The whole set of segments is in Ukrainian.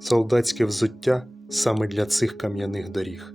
солдатське взуття саме для цих кам'яних доріг.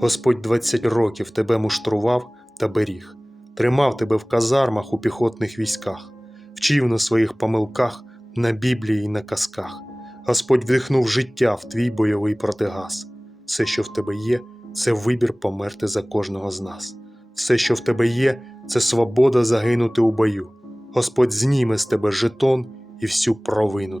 Господь двадцять років тебе муштрував та беріг, тримав тебе в казармах у піхотних військах, вчив на своїх помилках, на Біблії і на казках. Господь вдихнув життя в твій бойовий протигаз. Все, що в тебе є, це вибір померти за кожного з нас. Все, що в тебе є, це свобода загинути у бою. Господь зніме з тебе жетон і всю провину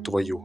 твою.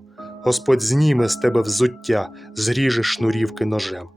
Господь зніме з тебе взуття, зріже шнурівки ножем.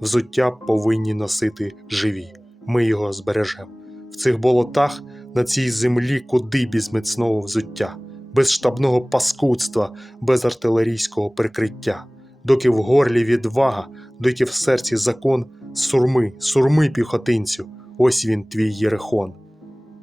Взуття повинні носити живі, ми його збережем. В цих болотах на цій землі куди без міцного взуття, без штабного паскудства, без артилерійського прикриття. Доки в горлі відвага, доки в серці закон, сурми, сурми піхотинцю, ось він твій Єрихон.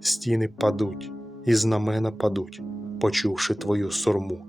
Стіни падуть, і знамена падуть, почувши твою сурму.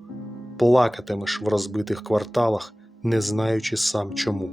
Плакатимеш в розбитих кварталах, не знаючи сам чому.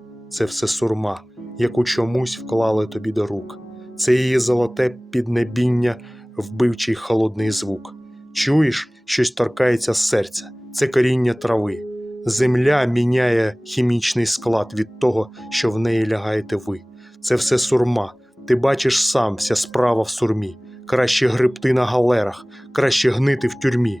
Це все сурма, яку чомусь вклали тобі до рук. Це її золоте піднебіння, вбивчий холодний звук. Чуєш, щось торкається серця, це коріння трави. Земля міняє хімічний склад від того, що в неї лягаєте ви. Це все сурма. Ти бачиш сам вся справа в сурмі. Краще грибти на галерах, краще гнити в тюрмі,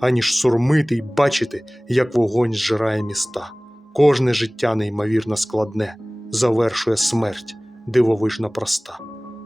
аніж сурмити й бачити, як вогонь зжирає міста. Кожне життя неймовірно складне, завершує смерть, дивовижно проста.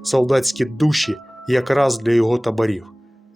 Солдатські душі якраз для його таборів.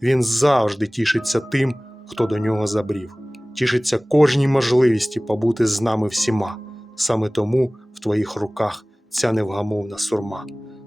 Він завжди тішиться тим, хто до нього забрів, тішиться кожній можливості побути з нами всіма. Саме тому в твоїх руках ця невгамовна сурма.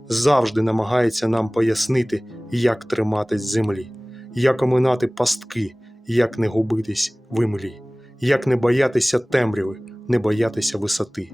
Завжди намагається нам пояснити, як триматись землі, як оминати пастки, як не губитись в імлі, як не боятися темряви, не боятися висоти.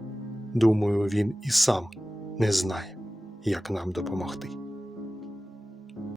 Думаю, він і сам не знає, як нам допомогти.